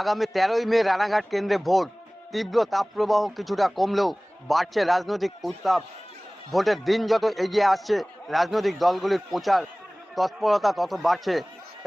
আগামী তেরোই মে রানাঘাট কেন্দ্রে ভোট। তীব্র তাপপ্রবাহ কিছুটা কমলেও বাড়ছে রাজনৈতিক উত্তাপ। ভোটের দিন যত এগিয়ে আসছে, রাজনৈতিক দলগুলির প্রচার তৎপরতা তত বাড়ছে।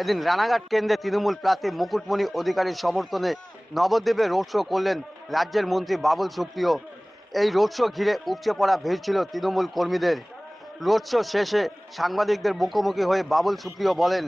এদিন রানাঘাট কেন্দ্রে তৃণমূল প্রার্থী মুকুটমণি অধিকারীর সমর্থনে নবদ্বীপে রোড শো করলেন রাজ্যের মন্ত্রী বাবুল সুপ্রিয়। এই রোড শো ঘিরে উপচে পড়া ভিড় ছিল তৃণমূল কর্মীদের। রোড শো শেষে সাংবাদিকদের মুখোমুখি হয়ে বাবুল সুপ্রিয় বলেন,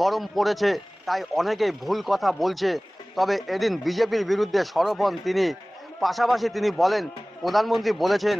গরম পড়েছে, তাই অনেকেই ভুল কথা বলছে। তবে এদিন বিজেপির বিরুদ্ধে সরব হন তিনি। পাশাপাশি তিনি বলেন, প্রধানমন্ত্রী বলেছেন,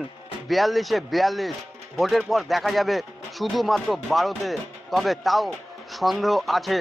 বিয়াল্লিশে বিয়াল্লিশ, ভোটের পর দেখা যাবে শুধুমাত্র বারোতে। তবে তাও সন্দেহ আছে,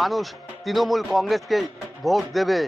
মানুষ তৃণমূল কংগ্রেসকেই ভোট দেবে।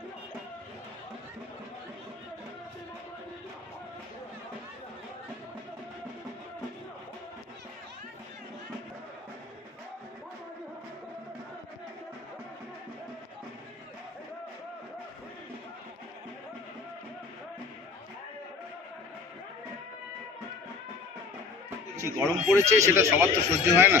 যে গরম পড়েছে সেটা সবার তো সহ্য হয় না।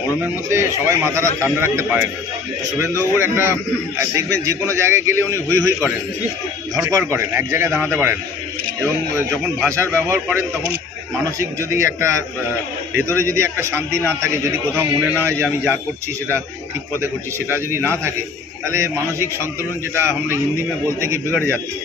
গরমের মধ্যে সবাই মাথাটা ঠান্ডা রাখতে পারে না। শুভেন্দুবাবুর একটা দেখবেন যে কোনো জায়গায় গেলে উনি হুই হুই করেন ধরপড় করেন, এক জায়গায় দাঁড়াতে পারেন এবং যখন ভাষার ব্যবহার করেন তখন মানসিক যদি একটা ভেতরে যদি একটা শান্তি না থাকে, যদি কোথাও মনে না হয় যে আমি যা করছি সেটা ঠিক পথে করছি, সেটা যদি না থাকে, তাহলে মানসিক সন্তুলন যেটা আমরা হিন্দি মে বলতে গিয়ে বিগড়ে যাচ্ছে।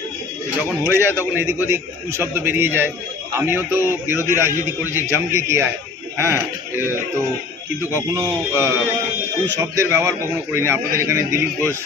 যখন হয়ে যায় তখন এদিক ওদিক কুশব্দ বেরিয়ে যায়। আমিও তো বিরোধী রাজনীতি করেছি জমকে কে আয়। হ্যাঁ তো কিন্তু কখনো আহ, কুশব্দের ব্যবহার কখনো করিনি। আপনাদের এখানে দিলীপ ঘোষ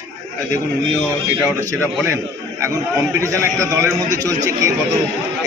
দেখুন উনিও এটা ওটা সেটা বলেন। এখন কম্পিটিশন একটা দলের মধ্যে চলছে কে কত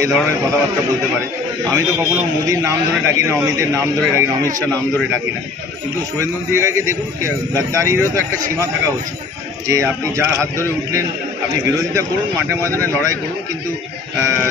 এই ধরনের কথাবার্তা বলতে পারে। আমি তো কখনো মোদির নাম ধরে ডাকি না অমিতের নাম ধরে ডাকি না অমিত শাহ নাম ধরে ডাকি না। কিন্তু শুভেন্দু অধিকারীকে দেখুন গাদ্দারিরও তো একটা সীমা থাকা উচিত। যে আপনি যার হাত ধরে উঠলেন আপনি বিরোধিতা করুন মাঠে ময়দানে লড়াই করুন কিন্তু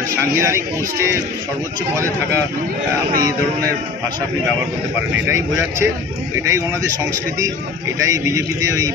সাংবিধানিক পোস্টে সর্বোচ্চ পদে থাকা আপনি এই ধরনের ভাষা আপনি ব্যবহার করতে পারেন। এটাই বোঝাচ্ছে এটাই ওনাদের সংস্কৃতি এটাই বিজেপিতে ওই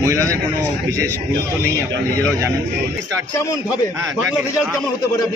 মহিলাদের কোনো বিশেষ গুরুত্ব নেই আপনারা নিজেরাও জানেন। হ্যাঁ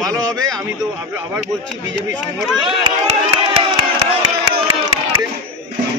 ভালো হবে আমি তো আবার- আবার বলছি বিজেপি সংগঠন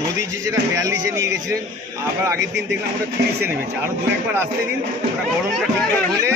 মোদিজি যেটা বিয়াল্লিশে নিয়ে গেছিলেন, আবার আগের দিন দেখলাম ওটা তিরিশে নেমেছে। আরও দু একবার আসতে দিন, ওটা গরমটা ঠিকঠাক হলে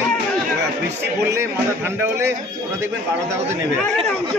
বৃষ্টি পড়লে, মাথা ঠান্ডা হলে ওটা দেখবেন বারো তেরোতে নেবে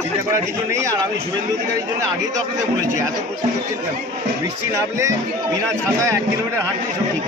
চিন্তা করার কিছু নেই, আর আমি শুভেন্দু অধিকারীর জন্য আগেই তো আপনাদের বলেছি, এত প্রশ্ন করছেন কেন? বৃষ্টি নামলে বিনা ছাতায় এক কিলোমিটার হাঁটলেই সব ঠিক